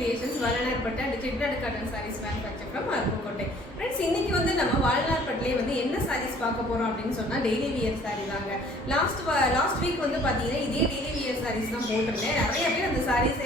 Creations Vallalarpattu and Chettinad cotton sarees manufacture from Aruppukottai. Friends இன்னைக்கு வந்து நம்ம வள்ளலார்பட்டிலே வந்து என்ன சாரீஸ் பார்க்க போறோம் அப்படின்னு சொன்னால் டெய்லி வியர் சாரி தாங்க. லாஸ்ட் லாஸ்ட் வீக் வந்து பாத்தீங்கன்னா இதே டெய்லி வியர் சாரீஸ் தான் போட்டிருந்தேன். நிறைய பேர் சாரீஸ்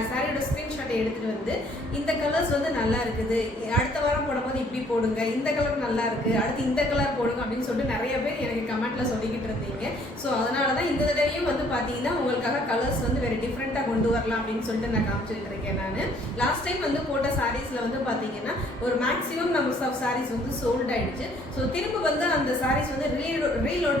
சாரியோட ஸ்கிரீன்ஷாட் எடுத்துட்டு வந்து இந்த கலர்ஸ் வந்து நல்லா இருக்குது. அடுத்த வாரம் போடும்போது இப்படி போடுங்க இந்த கலர் நல்லா இருக்கு அடுத்து இந்த கலர் போடுங்க அப்படின்னு சொல்லிட்டு நிறைய பேர் எனக்கு கமெண்ட்ல சொல்லிக்கிட்டு இருந்தீங்க. ஸோ அதனால தான் இந்த தடவையும் வந்து பார்த்தீங்கன்னா உங்களுக்காக கலர்ஸ் வந்து வேறு டிஃப்ரெண்ட்டாக கொண்டு வரலாம் அப்படின்னு சொல்லிட்டு நான் காமிச்சிட்டு இருக்கேன் நான். லாஸ்ட் டைம் வந்து போட்ட சாரீஸில் வந்து பார்த்தீங்கன்னா ஒரு மேக்ஸிமம் நம்பர்ஸ் ஆஃப் சாரீஸ் வந்து சோல்ட் ஆயிடுச்சு. ஸோ திரும்ப வந்து அந்த சாரீஸ் வந்து ரீலோட் ரீலோட்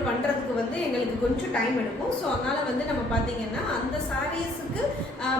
பண்ணுறதுக்கு வந்து எங்களுக்கு கொஞ்சம் டைம் எடுக்கும். ஸோ அதனால வந்து நம்ம பார்த்தீங்கன்னா அந்த சாரீஸுக்கு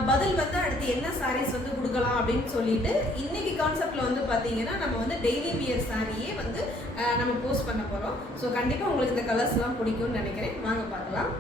பதில் வந்து அடுத்து என்ன சாரீஸ் வந்து கொடுக்கலாம் அப்படின்னு சொல்லிட்டு இன்னைக்கு கான்செப்ட்ல வந்து பார்த்தீங்கன்னா நம்ம வந்து டெய்லி வியர் சாரியே வந்து ஆஹ் நம்ம போஸ்ட் பண்ண போகிறோம் ஸோ கண்டிப்பாக உங்களுக்கு இந்த கலர்ஸ்லாம் பிடிக்கும்னு நினைக்கிறேன். வாங்க பார்க்கலாம்.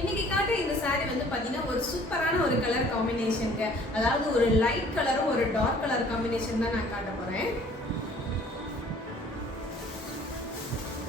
இன்னைக்கு காட்டுற இந்த சாரீ வந்து பார்த்தீங்கன்னா ஒரு சூப்பரான ஒரு கலர் காம்பினேஷனுங்க அதாவது ஒரு லைட் கலரும் ஒரு டார்க் கலர் காம்பினேஷன் தான் நான் காட்ட போறேன்.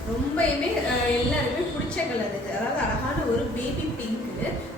ரொம்பயுமே எல்லாருமே பிடிச்ச கலர் இது. அதாவது அழகான ஒரு பேபி பிங்க்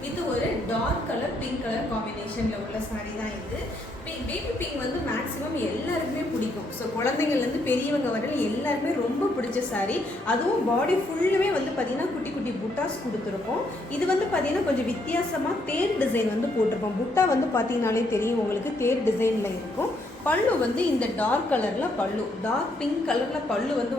வித் ஒரு டார்க் கலர் பிங்க் கலர் காம்பினேஷன்ல உள்ள saree தான் இது. பேபி பிங்க் வந்து மேக்ஸிமம் எல்லாருக்குமே பிடிக்கும். ஸோ குழந்தைங்கள்லேருந்து பெரியவங்க வரையிலும் எல்லாருமே ரொம்ப பிடிச்ச saree. அதுவும் பாடி ஃபுல்லுமே வந்து பார்த்தீங்கன்னா குட்டி குட்டி புட்டாஸ் கொடுத்துருக்கோம். இது வந்து பார்த்தீங்கன்னா கொஞ்சம் வித்தியாசமாக தேர் டிசைன் வந்து போட்டிருப்போம் புட்டா வந்து பார்த்தீங்கனாலே தெரியும் உங்களுக்கு தேர் டிசைனில் இருக்கும். பல்லு வந்து இந்த டார்க் கலரில் பல்லு. டார்க் பிங்க் கலரில் பல்லு வந்து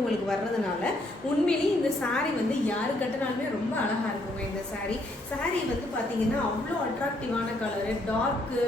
உங்களுக்கு வர்றதுனால உண்மையிலேயே இந்த சாரீ வந்து யார் கட்டினாலுமே ரொம்ப அழகாக இருக்குங்க இந்த சாரீ சாரீ வந்து பார்த்தீங்கன்னா அவ்வளோ அட்ராக்டிவான கலரு டார்க்கு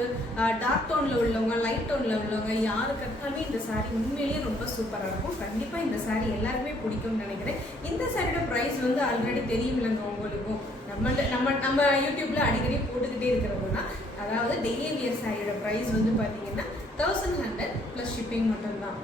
டார்க் டோனில் உள்ளவங்க லைட் டோனில் உள்ளவங்க யார் கட்டினாலுமே இந்த சாரீ உண்மையிலேயே ரொம்ப சூப்பராக இருக்கும். கண்டிப்பாக இந்த சாரீ எல்லாருக்குமே பிடிக்கும்னு நினைக்கிறேன். இந்த சாரியோட ப்ரைஸ் வந்து ஆல்ரெடி தெரியும் இல்லைங்க உங்களுக்கும். நம்ம நம்ம நம்ம யூடியூப்பில் அடிக்கடி போட்டுக்கிட்டே இருக்கிறவங்கன்னா அதாவது டெய்லி வியர் சாரியோட ப்ரைஸ் வந்து பார்த்தீங்கன்னா தௌசண்ட் ஹண்ட்ரட் ப்ளஸ் ஷிப்பிங் மட்டும்தான்.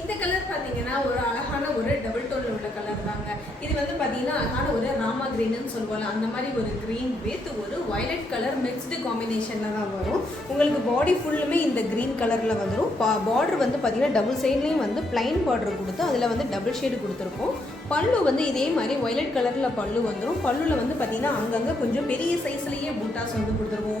இந்த கலர் பார்த்தீங்கன்னா ஒரு அழகான ஒரு டபுள் டோனில் உள்ள கலர் தாங்க. இது வந்து பார்த்தீங்கன்னா அழகான ஒரு ராமா கிரீன்னு சொல்லுவாங்க அந்த மாதிரி ஒரு க்ரீன் வித் ஒரு வயலட் கலர் மிக்ஸ்டு காம்பினேஷனில் தான் வரும். உங்களுக்கு பாடி ஃபுல்லுமே இந்த க்ரீன் கலரில் வந்துடும் பார்டர் வந்து பார்த்தீங்கன்னா டபுள் சைட்லேயும் வந்து பிளைன் பார்டர் கொடுத்து அதில் வந்து டபுள் ஷேடு கொடுத்துருக்கோம். பல்லு வந்து இதே மாதிரி ஒயலட் கலரில் பல்லு வந்துடும் பல்லுல வந்து பார்த்தீங்கன்னா அங்கங்கே கொஞ்சம் பெரிய சைஸ்லேயே பூட்டாஸ் வந்து கொடுத்துருவோம்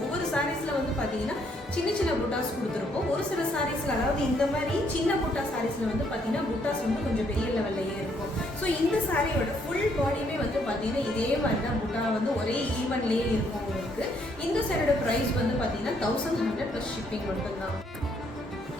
ஒவ்வொரு சாரீஸில் வந்து பார்த்தீங்கன்னா சின்ன சின்ன புட்டாஸ் கொடுத்துருப்போம். ஒரு சில சாரீஸில் அதாவது இந்த மாதிரி சின்ன புட்டா சாரீஸில் வந்து பார்த்தீங்கன்னா புட்டாஸ் வந்து கொஞ்சம் பெரிய லெவல்லையே இருக்கும். ஸோ இந்த சாரியோட ஃபுல் பாடியுமே வந்து பார்த்தீங்கன்னா இதே மாதிரி தான் புட்டா வந்து ஒரே ஈவன்லேயே இருக்கும் உங்களுக்கு. இந்த சாரியோட ப்ரைஸ் வந்து பார்த்தீங்கன்னா தௌசண்ட் ஹண்ட்ரட் ப்ளஸ் ஷிப்பிங் மட்டும்தான்.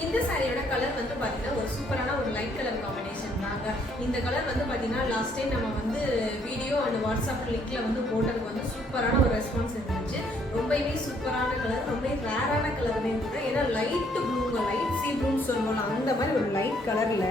இந்த சாரியோட கலர் வந்து பார்த்தீங்கன்னா ஒரு சூப்பரான ஒரு லைட் கலர் காம்பினேஷன் தாங்க. இந்த கலர் வந்து பார்த்தீங்கன்னா லாஸ்ட் டைம் நம்ம வந்து வீடியோ அண்ட் வாட்ஸ்அப் லிங்க்ல வந்து போட்டதுக்கு வந்து சூப்பரான ஒரு ரெஸ்பான்ஸ் இருந்துச்சு. ரொம்பவே சூப்பரான கலர் ரொம்ப ரேரான கலருமே கூட. ஏன்னா லைட் ப்ளூங்க லைட் சி ப்ளூன்னு சொல்லுவோம்ல அந்த மாதிரி ஒரு லைட் கலரில்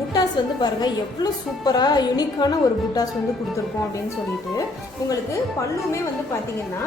புட்டாஸ் வந்து பாருங்கள் எவ்வளோ சூப்பராக யூனிக்கான ஒரு புட்டாஸ் வந்து கொடுத்துருக்கோம் அப்படின்னு சொல்லிட்டு உங்களுக்கு பல்லுமே வந்து பார்த்தீங்கன்னா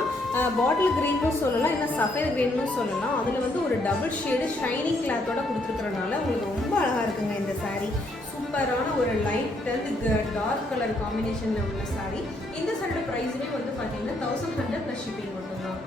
பாட்டில் கிரீன்னு சொல்லலாம் இல்லை சஃபேர் கிரீன்னு சொல்லலாம். அதில் வந்து ஒரு டபுள் ஷேடு ஷைனிங் கிளாத்தோட கொடுத்துருக்கறனால உங்களுக்கு ரொம்ப அழகாக இருக்குங்க இந்த சாரீ சூப்பரான ஒரு லைட் அண்ட் டார்க் கலர் காம்பினேஷனில் உள்ள சாரீ இந்த சாரியோட ப்ரைஸுமே வந்து பார்த்தீங்கன்னா தௌசண்ட் ஹண்ட்ரட் ப்ளஸ் ஷிப்பிங் மட்டும்தான்.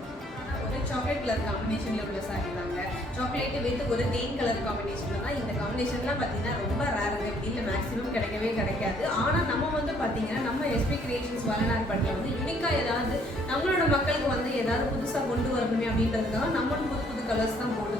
ஒரு சாக்லேட் கலர் காம்பினேஷனில் உள்ள சாரி தாங்க. சாக்லேட் வித் ஒரு தேன் கலர் காம்பினேஷனில் தான். இந்த காம்பினேஷன்லாம் பார்த்தீங்கன்னா ரொம்ப ரேருங்க இல்லை மேக்ஸிமம் கிடைக்கவே கிடைக்காது. ஆனால் நம்ம வந்து பார்த்தீங்கன்னா நம்ம எஸ்பி கிரியேஷன்ஸ் வளனார் பட்டில் வந்து யூனிக்காக ஏதாவது நம்மளோட மக்களுக்கு வந்து ஏதாவது புதுசாக கொண்டு வரணுமே அப்படின்றதுக்காக நம்மளும் புது புது கலர்ஸ் தான் போடணும்.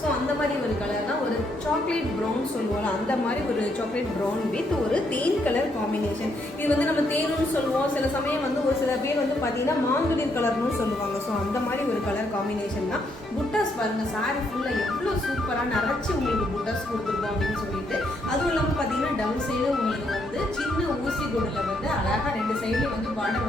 ஸோ அந்த மாதிரி ஒரு கலர் தான் ஒரு சாக்லேட் ப்ரௌன் சொல்லுவோம்ல அந்த மாதிரி ஒரு சாக்லேட் ப்ரௌன் வித் ஒரு தேன் கலர் காம்பினேஷன் இது வந்து நம்ம தேனுன்னு சொல்லுவோம். சில சமயம் வந்து ஒரு சில பேர் வந்து பார்த்தீங்கன்னா மாங்குடிர் கலர்னு சொல்லுவாங்க. ஸோ அந்த மாதிரி ஒரு கலர் காம்பினேஷன் தான். புட்டாஸ் பாருங்க சாரி ஃபுல்லாக எவ்வளோ சூப்பராக நிறச்சி உங்களுக்கு புட்டாஸ் கொடுத்துருக்கோம் அப்படின்னு சொல்லிட்டு. அதுவும் இல்லாமல் பார்த்தீங்கன்னா டவுன் சைடு உங்களுக்கு வந்து சின்ன ஊசி குடில் வந்து அழகாக ரெண்டு சைட்லேயும் வந்து பார்டர்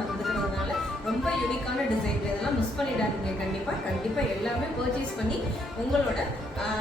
வந்துருக்கிறதுனால ரொம்ப யூனிக்கான டிசைன் இதெல்லாம் மிஸ் பண்ணிடாதீங்க. கண்டிப்பாக கண்டிப்பாக எல்லாமே பர்ச்சேஸ் பண்ணி உங்களோட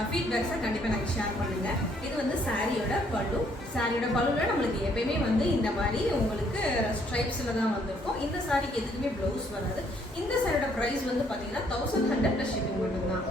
ஃபீட்பேக்ஸை கண்டிப்பாக நாங்கள் ஷேர் பண்ணுங்கள் இது வந்து சாரியோட பல்லு. சாரியோட பல்லுல நம்மளுக்கு எப்பயுமே வந்து இந்த மாதிரி உங்களுக்கு ஸ்ட்ரைப்ஸில் தான் வந்திருக்கும். இந்த சாரிக்கு எதுக்குமே ப்ளவுஸ் வராது. இந்த சாரியோட ப்ரைஸ் வந்து பார்த்தீங்கன்னா தௌசண்ட் ஹண்ட்ரட் ப்ளஸ் ஷிப்பிங் மட்டும்தான்.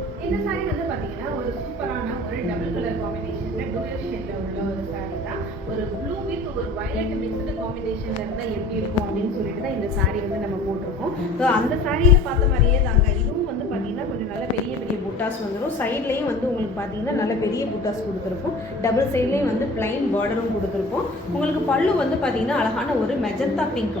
இந்த சாரி வந்து பார்த்தீங்கன்னா ஒரு சூப்பரான ஒரு டபுள் கலர் காம்பினேஷனில் டூயர் ஷேட்டில் உள்ள ஒரு சாரி தான். ஒரு ப்ளூ வித் ஒரு வயலட் மிக்ஸ்டு காம்பினேஷனில் இருந்தால் எப்படி இருக்கும் அப்படின்னு சொல்லிட்டு தான் இந்த சாரி வந்து நம்ம போட்டிருக்கோம். ஸோ அந்த சாரியில் பார்த்த மாதிரியே தாங்க. இதுவும் வந்து பார்த்தீங்கன்னா கொஞ்சம் நல்ல பெரிய பெரிய புட்டாஸ் வந்துடும் சைட்லேயும் வந்து உங்களுக்கு பார்த்தீங்கன்னா நல்ல பெரிய புட்டாஸ் கொடுத்துருக்கும் டபுள் சைட்லேயும் வந்து பிளைன் பார்டரும் கொடுத்துருக்கும் உங்களுக்கு பல்லு வந்து பார்த்தீங்கன்னா அழகான ஒரு magenta pink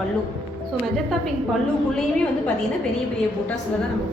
pallu. So magenta pink பல்லுக்குள்ளேயுமே வந்து பார்த்தீங்கன்னா பெரிய பெரிய புட்டாஸில் தான் நம்ம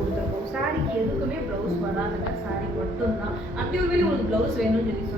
ஒருவேளை உங்களுக்கு ப்ளவுஸ் வேணும்னு சொல்லி சொன்னால் நம்மகிட்டயே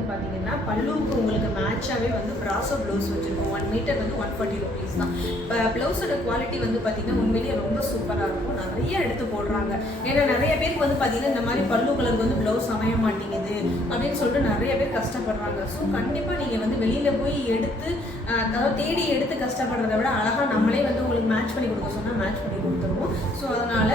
வந்து பார்த்தீங்கன்னா பல்லுவுக்கு உங்களுக்கு மேட்சாகவே வந்து ப்ராசோ ப்ளவுஸ் வச்சுருக்கோம். ஒன் மீட்டர் வந்து ஒன் ஃபார்ட்டி ருபீஸ் தான். இப்போ ப்ளவுஸோட குவாலிட்டி வந்து பார்த்தீங்கன்னா உண்மையிலேயே ரொம்ப சூப்பராக இருக்கும். நிறைய எடுத்து போடுறாங்க. ஏன்னா நிறைய பேருக்கு வந்து பார்த்தீங்கன்னா இந்த மாதிரி பல்லு கலருக்கு வந்து ப்ளவுஸ் அமைய மாட்டேங்குது அப்படின்னு சொல்லிட்டு நிறைய பேர் கஷ்டப்படுறாங்க. ஸோ கண்டிப்பாக நீங்கள் வந்து வெளியில் போய் எடுத்து அதாவது தேடி எடுத்து கஷ்டப்படுறத விட அழகாக நம்மளே வந்து உங்களுக்கு மேட்ச் பண்ணி கொடுக்க சொன்னால் மேட்ச் பண்ணி கொடுத்துருவோம். ஸோ அதனால்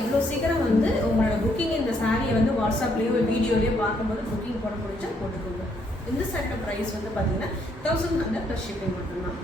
எவ்வளோ சீக்கிரம் வந்து உங்களோட புக்கிங் இந்த சாரியை வந்து வாட்ஸ்அப்லேயோ வீடியோலேயோ பார்க்கும்போது புக்கிங் போட முடிஞ்சா போட்டுக்கோங்க. இந்த சாரியோட ப்ரைஸ் வந்து பார்த்தீங்கன்னா தௌசண்ட் ஹண்ட்ரட் ப்ளஸ் ஷிப்பிங் மட்டும்தான்.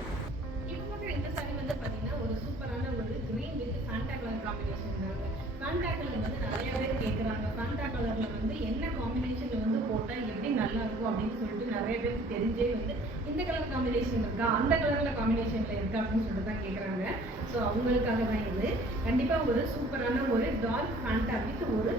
இப்போ இந்த சாரி வந்து பார்த்தீங்கன்னா ஒரு சூப்பரான ஒரு green with Fanta colour combination தாங்க. ஃபேண்டா கலர் வந்து நிறைய பேர் கேட்குறாங்க ஃபேண்டா கலரில் வந்து என்ன காம்பினேஷனில் வந்து போட்டால் எப்படி நல்லா இருக்கும் அப்படின்னு சொல்லிட்டு நிறைய பேருக்கு தெரிஞ்சே வந்து இந்த கலர் காம்பினேஷன் இருக்கா? அந்த கலரில் காம்பினேஷனில் இருக்கா அப்படின்னு சொல்லிட்டு தான் கேட்குறாங்க ஸோ அவங்களுக்காக தான் இது. கண்டிப்பாக ஒரு சூப்பரான ஒரு டார்க் ஃபேண்டா வித் ஒரு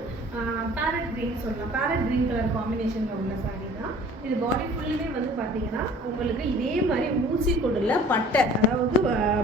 பேரட் க்ரீன் சொல்லலாம். பேரட் க்ரீன் கலர் காம்பினேஷனில் உள்ள சாரி தான். இது பாடி ஃபுல்லுமே வந்து பார்த்தீங்கன்னா உங்களுக்கு இதே மாதிரி ஊசி கொடில் பட்டை அதாவது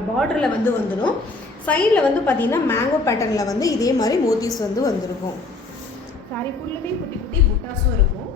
பார்டரில் வந்து வந்துடும் சைடில் வந்து பார்த்தீங்கன்னா மேங்கோ பேட்டர்னில் வந்து இதே மாதிரி மோத்திஸ் வந்து வந்திருக்கும். சாரி ஃபுல்லுமே குட்டி குட்டி புட்டாஸும் இருக்கும்.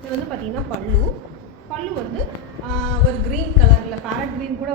இது வந்து பார்த்தீங்கன்னா பல்லு. பல்லு வந்து ஒரு க்ரீன் கலரில் பேரட் க்ரீன் கூட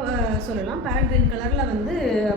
சொல்லலாம். பேரட் க்ரீன் கலரில் வந்து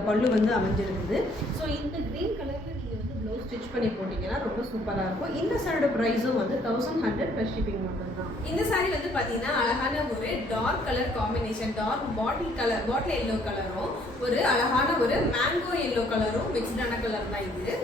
பல்லு வந்து அமைஞ்சிருக்குது. ஸோ இந்த க்ரீன் கலரில் நீங்கள் வந்து ப்ளவுஸ் ஸ்டிச் பண்ணி போட்டிங்கன்னா ரொம்ப சூப்பராக இருக்கும். இந்த சாரோட ப்ரைஸும் வந்து தௌசண்ட் ஹண்ட்ரட் ப்ளஸ் ஷிப்பிங் மட்டும்தான் இந்த சாரி வந்து பார்த்தீங்கன்னா அழகான ஒரு dark colour combination dark bottle colour bottle yellow கலரும் ஒரு அழகான ஒரு மேங்கோ எல்லோ கலரும் மிக்ஸ்டான கலர் தான் இது.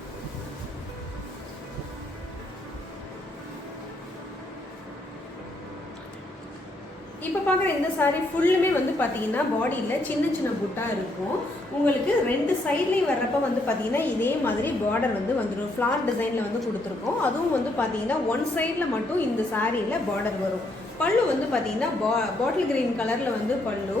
இப்போ பார்க்குற இந்த சாரீ ஃபுல்லுமே வந்து பார்த்தீங்கன்னா பாடியில் சின்ன சின்ன புட்டாக இருக்கும். உங்களுக்கு ரெண்டு சைட்லேயும் வர்றப்ப வந்து பார்த்தீங்கன்னா இதே மாதிரி பார்டர் வந்து வந்துடும் ஃப்ளார் டிசைனில் வந்து கொடுத்துருக்கோம். அதுவும் வந்து பார்த்தீங்கன்னா ஒன் சைடில் மட்டும் இந்த சாரியில் பார்டர் வரும். பல்லு வந்து பார்த்தீங்கன்னா பா பாட்டில் கிரீன் கலரில் வந்து பல்லு.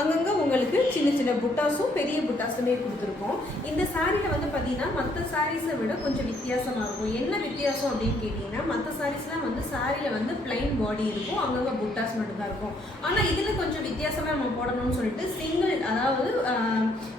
அங்கங்கே உங்களுக்கு சின்ன சின்ன புட்டாஸும் பெரிய புட்டாஸுமே கொடுத்துருக்கோம். இந்த சாரியில் வந்து பார்த்தீங்கன்னா மற்ற சாரீஸை விட கொஞ்சம் வித்தியாசமாக இருக்கும். என்ன வித்தியாசம் அப்படின்னு கேட்டிங்கன்னா மற்ற சாரீஸ்லாம் வந்து சாரியில் வந்து பிளைன் பாடி இருக்கும். அங்கங்கே புட்டாஸ் மட்டும்தான் இருக்கும். ஆனால் இதில் கொஞ்சம் வித்தியாசமாக நம்ம போடணும்னு சொல்லிட்டு சிங்கிள் அதாவது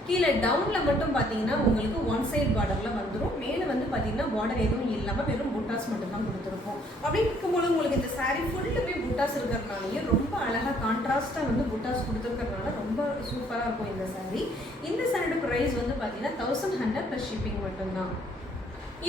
கீழே டவுனில் மட்டும் பார்த்தீங்கன்னா உங்களுக்கு ஒன் சைடு பார்டரில் வந்துடும் மேலே வந்து பார்த்தீங்கன்னா பார்டர் எதுவும் இல்லாமல் வெறும் புட்டாஸ் மட்டும்தான் கொடுத்துருக்கோம். அப்படி இருக்கும்போது உங்களுக்கு இந்த சாரீ ஃபுல்லுமே புட்டாஸ் இருக்கிறதுனாலயும் ரொம்ப அழகாக கான்ட்ராஸ்ட்டாக வந்து புட்டாஸ் கொடுத்துருக்கறதுனால ரொம்ப சூப்பராக இருக்கும் இந்த சாரி இந்த சாரியோட ப்ரைஸ் வந்து பார்த்தீங்கன்னா தௌசண்ட் ஹண்ட்ரட் ப்ளஸ் ஷிப்பிங் மட்டும்தான்.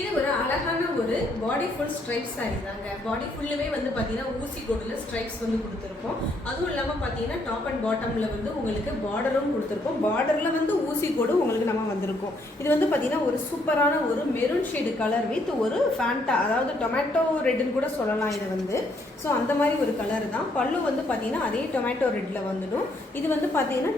இது ஒரு அழகான ஒரு பாடி ஃபுல் ஸ்ட்ரைப்ஸ் சாரி தாங்க. பாடி ஃபுல்லுமே வந்து பார்த்தீங்கன்னா ஊசி கோடில் ஸ்ட்ரைப்ஸ் வந்து கொடுத்துருக்கோம் அதுவும் இல்லாமல் பார்த்தீங்கன்னா டாப் அண்ட் பாட்டமில் வந்து உங்களுக்கு பார்டரும் கொடுத்துருக்கோம் பார்டரில் வந்து ஊசி கோடு உங்களுக்கு நம்ம வந்திருக்கோம். இது வந்து பார்த்தீங்கன்னா ஒரு சூப்பரான ஒரு மெரூன் ஷேடு கலர் வித் ஒரு ஃபேண்டா அதாவது டொமேட்டோ ரெட்டுன்னு கூட சொல்லலாம் இது வந்து. ஸோ அந்த மாதிரி ஒரு கலர் தான். பல்லு வந்து பார்த்தீங்கன்னா அதே டொமேட்டோ ரெட்டில் வந்துடும். இது வந்து பார்த்தீங்கன்னா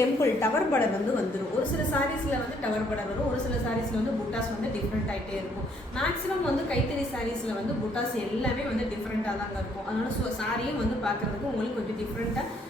டெம்பிள் டவர் படர் வந்து வந்துடும். ஒரு சில சாரீஸில் வந்து டவர் படர் வரும். ஒரு சில சாரீஸில் வந்து புட்டாஸ் வந்து டிஃப்ரெண்ட் ஆகிட்டே இருக்கும். மேக்ஸிமம் வந்து கைத்தறி சாரீஸில் வந்து புட்டாஸ் எல்லாமே வந்து டிஃப்ரெண்ட்டாக தாங்க இருக்கும். அதனால ஸோ சாரியும் வந்து பார்க்குறதுக்கு உங்களுக்கு கொஞ்சம் டிஃப்ரெண்ட்டாக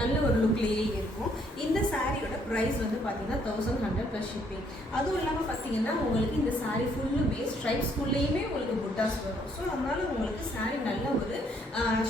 நல்ல ஒரு லுக்லேயே இருக்கும். இந்த சாரியோட ப்ரைஸ் வந்து பார்த்தீங்கன்னா தௌசண்ட் ஹண்ட்ரட் ப்ளஸ் ஷிப்பிங் அதுவும் இல்லாமல் பார்த்தீங்கன்னா உங்களுக்கு இந்த சாரீ ஃபுல்லுமே ஸ்ட்ரைப்ஸ் ஃபுல்லையுமே உங்களுக்கு புட்டாஸ் வரும். ஸோ அதனால உங்களுக்கு சாரீ நல்ல ஒரு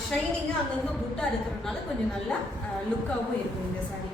ஷைனிங்காக அங்கங்கே புட்டா இருக்கிறதுனால கொஞ்சம் நல்லா லுக்காகவும் இருக்கும் இந்த சாரீ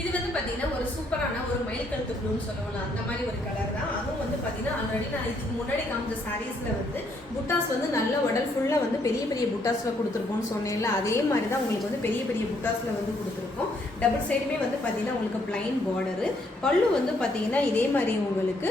இது வந்து பார்த்தீங்கன்னா ஒரு சூப்பரான ஒரு மயில் கழுத்து ப்ளூன்னு சொல்லலாம் அந்த மாதிரி ஒரு கலர் வந்து பார்த்தீங்கன்னா ஆல்ரெடி நான் இதுக்கு முன்னாடி காமிச்ச சாரீஸில் வந்து புட்டாஸ் வந்து நல்ல உடல் ஃபுல்லாக வந்து பெரிய பெரிய புட்டாஸில் கொடுத்துருக்கோம்னு சொன்னேன்ல அதே மாதிரி தான் உங்களுக்கு வந்து பெரிய பெரிய புட்டாஸில் வந்து கொடுத்துருக்கோம். டபுள் சைடுமே வந்து பார்த்தீங்கன்னா உங்களுக்கு பிளைன் பார்டரு பல்லு வந்து பார்த்தீங்கன்னா இதே மாதிரி உங்களுக்கு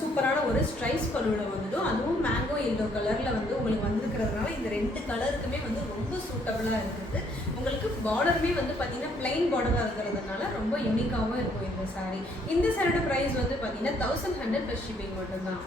சூப்பரான ஒரு ஸ்ட்ரைஸ் பல்லுவில் வந்துடும். அதுவும் மேங்கோ எல்லோ கலரில் வந்து உங்களுக்கு வந்துருக்கிறதுனால இந்த ரெண்டு கலருக்குமே வந்து ரொம்ப சூட்டபுளாக இருக்குது. உங்களுக்கு பார்டருமே வந்து பார்த்தீங்கன்னா பிளைன் பார்டராக இருக்கிறதுனால ரொம்ப யூனிக்காகவும் இருக்கும் இந்த சாரீ இந்த சாரியோட ப்ரைஸ் வந்து பார்த்தீங்கன்னா தௌசண்ட் ஹண்ட்ரட் ப்ளஸ் ஷிப்பிங் மட்டும்தான்.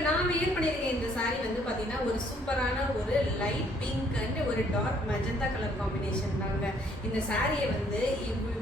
இப்போ நான் வியர் பண்ணியிருக்கேன் இந்த saree வந்து பார்த்தீங்கன்னா ஒரு சூப்பரான ஒரு லைட் பிங்க் அண்ட் ஒரு டார்க் மெஜந்தா கலர் காம்பினேஷன் தாங்க. இந்த சாரியை வந்து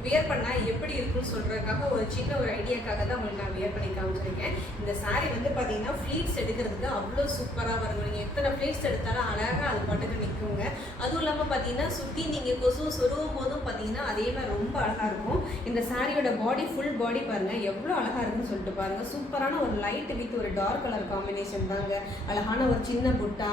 வியர் பண்ணால் எப்படி இருக்கும்னு சொல்கிறதுக்காக ஒரு சின்ன ஒரு ஐடியாக்காக தான் உங்களுக்கு நான் வியர் பண்ணி காமிச்சிருக்கேன். இந்த saree வந்து பார்த்தீங்கன்னா ஃப்ளீட்ஸ் எடுக்கிறதுக்கு அவ்வளோ சூப்பராக வரும் நீங்கள் எத்தனை ஃப்ளீட்ஸ் எடுத்தாலும் அழகாக அது பாட்டுக்கு நிற்குங்க அதுவும் இல்லாமல் பார்த்தீங்கன்னா சுற்றி நீங்கள் கொசு சொருவும் போதும் பார்த்தீங்கன்னா அதே மாதிரி ரொம்ப அழகாக இருக்கும். இந்த சாரியோட பாடி ஃபுல் பாடி பாருங்கள் எவ்வளோ அழகாக இருக்குன்னு சொல்லிட்டு பாருங்கள் சூப்பரான ஒரு லைட் வித் ஒரு டார்க் கலர் காம்பினேஷன் காம்பினேஷன் தாங்க. அழகான ஒரு சின்ன புட்டா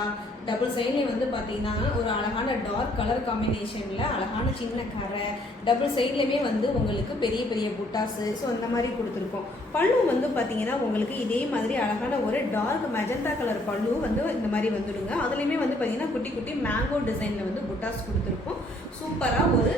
டபுள் சைட்லேயே வந்து பார்த்தீங்கன்னா ஒரு அழகான டார்க் கலர் காம்பினேஷனில் அழகான சின்ன கரை டபுள் சைட்லேயுமே வந்து உங்களுக்கு பெரிய பெரிய புட்டாஸு ஸோ அந்த மாதிரி கொடுத்துருக்கோம். பல்லு வந்து பார்த்தீங்கன்னா உங்களுக்கு இதே மாதிரி அழகான ஒரு டார்க் மெஜந்தா கலர் பல்லு வந்து இந்த மாதிரி வந்துடுங்க. அதுலேயுமே வந்து பார்த்தீங்கன்னா குட்டி குட்டி மேங்கோ டிசைனில் வந்து புட்டாஸ் கொடுத்துருக்கோம். சூப்பராக ஒரு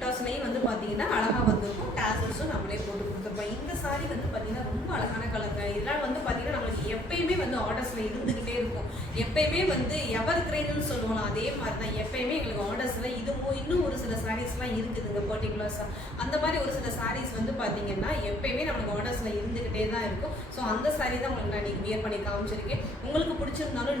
ஆஹ், வந்து பார்த்தீங்கன்னா அழகாக வந்திருக்கும். டேசல்ஸும் நம்மளே போட்டு கொடுத்துருப்போம். இந்த சாரி வந்து பார்த்தீங்கன்னா ரொம்ப அழகான கலர் இதெல்லாம் வந்து பார்த்தீங்கன்னா நம்மளுக்கு எப்பயுமே வந்து ஆர்டர்ஸில் இருந்துக்கிட்டே இருக்கும். எப்பயுமே வந்து எவர் கிரைன்னு சொல்லுவோம் அதே மாதிரி தான் எப்பயுமே எங்களுக்கு ஆர்டர்ஸில் இதுவும் இன்னும் ஒரு சில சாரீஸ்லாம் இருக்குதுங்க பர்டிகுலர்ஸாக அந்த மாதிரி ஒரு சில சாரீஸ் வந்து பார்த்தீங்கன்னா எப்பயுமே நம்மளுக்கு ஆர்டர்ஸில் இருந்துக்கிட்டே தான் இருக்கும். ஸோ அந்த சாரீ தான் உங்களுக்கு நான் நீங்கள் வியர் பண்ணி காமிச்சிருக்கேன். உங்களுக்கு பிடிச்சிருந்தாலும்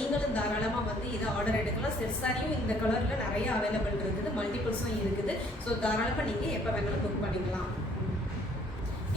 நீங்களும் தாராளமாக வந்து இதை ஆர்டர் எடுக்கலாம். செட் சாரியும் இந்த கலரில் நிறைய அவைலபிள் இருக்குது. மல்டிபிள்ஸும் இருக்குது. ஸோ அப்போ நீங்கள் எப்போ வேணாலும் புக் பண்ணிக்கலாம்.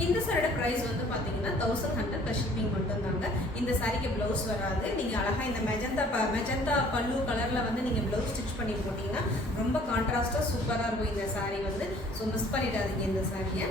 இந்த சாரோட ப்ரைஸ் வந்து பார்த்தீங்கன்னா தௌசண்ட் ஹண்ட்ரட் ப்ளஸ் ஷிப்பிங் மட்டும்தாங்க. இந்த சாரிக்கு ப்ளவுஸ் வராது. நீங்கள் அழகாக இந்த மெஜந்தா ப மெஜந்தா பல்லு கலரில் வந்து நீங்கள் ப்ளவுஸ் ஸ்டிச் பண்ணி போட்டிங்கன்னா ரொம்ப கான்ட்ராஸ்ட்டாக சூப்பராக இருக்கும் இந்த சாரீ வந்து. ஸோ மிஸ் பண்ணிடாதீங்க இந்த சாரியை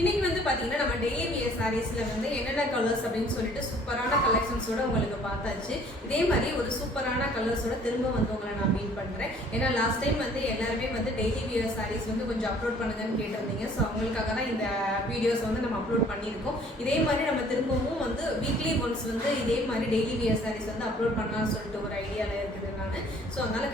இன்னைக்கு வந்து பாத்தீங்கன்னா நம்ம டெய்லி வியர் சாரீஸ்ல வந்து என்னென்ன கலர்ஸ் அப்படின்னு சொல்லிட்டு சூப்பரான கலெக்ஷன்ஸோட உங்களுக்கு பார்த்தாச்சு. இதே மாதிரி ஒரு சூப்பரான கலர்ஸோட திரும்ப வந்து உங்களை நான் மீட் பண்றேன். ஏன்னா லாஸ்ட் டைம் வந்து எல்லாருமே வந்து டெய்லி வியர் சாரீஸ் வந்து கொஞ்சம் அப்லோட் பண்ணுங்கன்னு கேட்டிருந்தீங்க. ஸோ அவங்களுக்காக தான் இந்த வீடியோஸ் வந்து நம்ம அப்லோட் பண்ணியிருக்கோம். இதே மாதிரி நம்ம திரும்பவும் வந்து வீக்லி ஒன்ஸ் வந்து இதே மாதிரி டெய்லி வியர் சாரீஸ் வந்து அப்லோட் பண்ணலாம்னு சொல்லிட்டு ஒரு ஐடியாவில் இருக்குது நான். ஸோ அதனால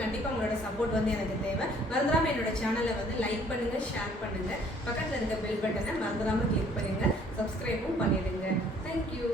கண்டிப்பாக உங்களோட சப்போர்ட் வந்து எனக்கு தேவை. மறந்துடாம என்னோட சேனலை வந்து லைக் பண்ணுங்க ஷேர் பண்ணுங்க. பக்கத்தில் இருக்க பெல் பட்டனை மறந்துடாமல் கிளிக் பண்ணிடுங்க. சப்ஸ்கிரைபும் பண்ணிடுங்க. தேங்க்யூ